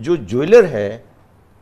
जो ज्वेलर है,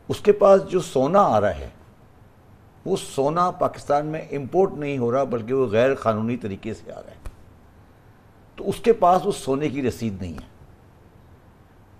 उसके पास जो सोना आ रहा है, वो सोना पाकिस्तान में इंपोर्ट नहीं हो रहा, बल्कि वो गैर कानूनी तरीके से आ रहा है। तो उसके पास उस सोने की रसीद नहीं है।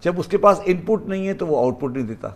जब उसके पास इनपुट नहीं है तो वो आउटपुट नहीं देता।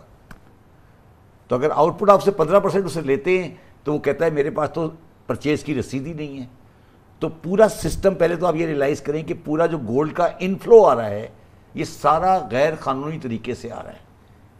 तो अगर आउटपुट आपसे पंद्रह परसेंट उसे लेते हैं तो वो कहता है, मेरे पास तो परचेज की रसीद ही नहीं है। तो पूरा सिस्टम पहले तो आप ये रियलाइज़ करें कि पूरा जो गोल्ड का इनफ्लो आ रहा है ये सारा गैर कानूनी तरीके से आ रहा है।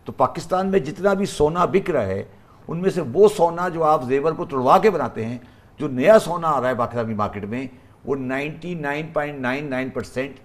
तो पाकिस्तान में जितना भी सोना बिक रहा है, उनमें से वो सोना जो आप जेवर को तुड़वा के बनाते हैं, जो नया सोना आ रहा है पाकिस्तान मार्केट में, वो 99.99 परसेंट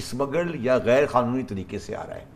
स्मगल या गैर कानूनी तरीके से आ रहा है।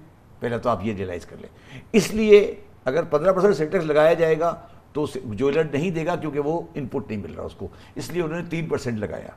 पहले तो आप ये रियलाइज़ कर लें। इसलिए अगर 15 परसेंट सेंटेक्स लगाया जाएगा तो ज्वेलर नहीं देगा, क्योंकि वो इनपुट नहीं मिल रहा उसको। इसलिए उन्होंने तीन परसेंट लगाया।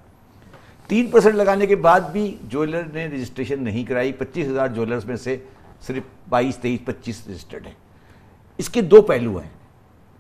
तीन परसेंट लगाने के बाद भी ज्वेलर ने रजिस्ट्रेशन नहीं कराई। पच्चीस हज़ार ज्वेलर्स में से सिर्फ़ बाईस तेईस पच्चीस रजिस्टर्ड है। इसके दो पहलू हैं।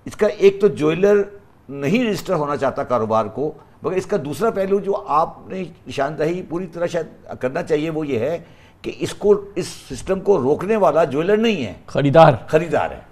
इसका एक तो ज्वेलर नहीं रजिस्टर होना चाहता कारोबार को मगर इसका दूसरा पहलू जो आपने निशानदाही पूरी तरह शायद करना चाहिए वो ये है कि इसको इस सिस्टम को रोकने वाला ज्वेलर नहीं है। खरीदार। खरीदार है।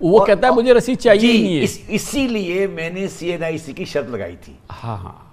वो और, कहता है मुझे रसीद चाहिए इस, इसीलिए मैंने सीएनआईसी की शर्त लगाई थी। हाँ हाँ।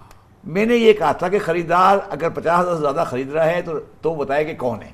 मैंने ये कहा था कि खरीदार अगर पचास हज़ार से ज़्यादा खरीद रहा है तो तो बताए कि कौन है।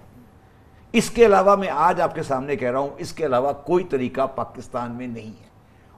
इसके अलावा मैं आज आपके सामने कह रहा हूँ, इसके अलावा कोई तरीका पाकिस्तान में नहीं है।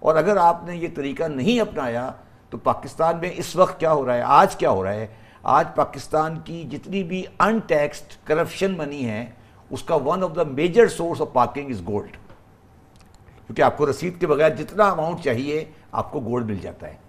और अगर आपने ये तरीका नहीं अपनाया तो पाकिस्तान में इस वक्त क्या हो रहा है, आज क्या हो रहा है? आज पाकिस्तान की जितनी भी अनटैक्सड करप्शन मनी है, उसका one of the major source of parking is gold क्योंकि आपको रसीद के बगैर जितना अमाउंट चाहिए, आपको गोल्ड मिल जाता है।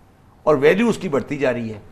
और वैल्यू उसकी बढ़ती जा रही है।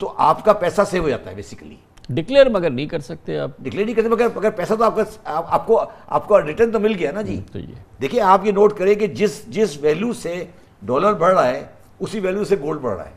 तो आपका पैसा सेव हो जाता है बेसिकली डिक्लेयर मगर नहीं कर सकते आप। डिक्लेयर नहीं करते मगर अगर पैसा तो आपका आप, आपको आपको रिटर्न तो मिल गया ना जी? तो ये। देखिए आप ये नोट करें कि जिस जिस वैल्यू से डॉलर बढ़ रहा है उसी वैल्यू से गोल्ड बढ़ रहा है।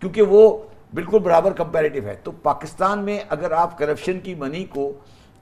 क्योंकि वो बिल्कुल बराबर कंपेरेटिव है। तो पाकिस्तान में अगर आप करप्शन की मनी को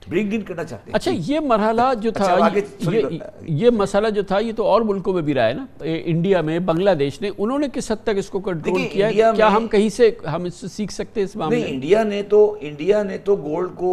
ब्रिंग इन करना चाहते हैं। अच्छा ये मरहला जो था अच्छा, ये, ये, ये मसाला जो था ये तो और मुल्कों में भी रहा है ना। इंडिया में बांग्लादेश ने उन्होंने किस हद तक इसको कंट्रोल किया क्या हम कहीं से हम इससे सीख सकते हैं इस मामले में? इंडिया ने तो इंडिया ने तो गोल्ड को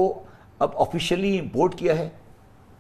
अब ऑफिशियली इम्पोर्ट किया है।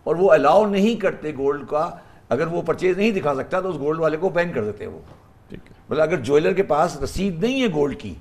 और वो अलाउ नहीं करते गोल्ड का। अगर वो परचेज नहीं दिखा सकता तो उस गोल्ड वाले को बैन कर देते हैं वो। मतलब अगर ज्वेलर के पास रसीद नहीं है गोल्ड की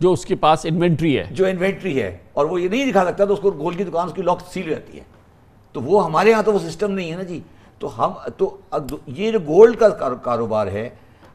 जो उसके पास इन्वेंट्री है। जो इन्वेंट्री है, और वो ये नहीं दिखा सकता तो उसको गोल की दुकान, उसकी लॉक सील रहती है। तो वो हमारे यहाँ तो वो सिस्टम नहीं है ना जी। तो हम तो ये जो गोल्ड का कारोबार है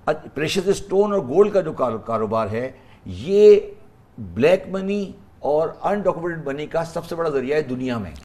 प्रेशर स्टोन और गोल्ड का जो कारोबार है, ये ब्लैक मनी और अनडॉक्यूमेंटेड मनी का सबसे बड़ा ज़रिया है दुनिया में।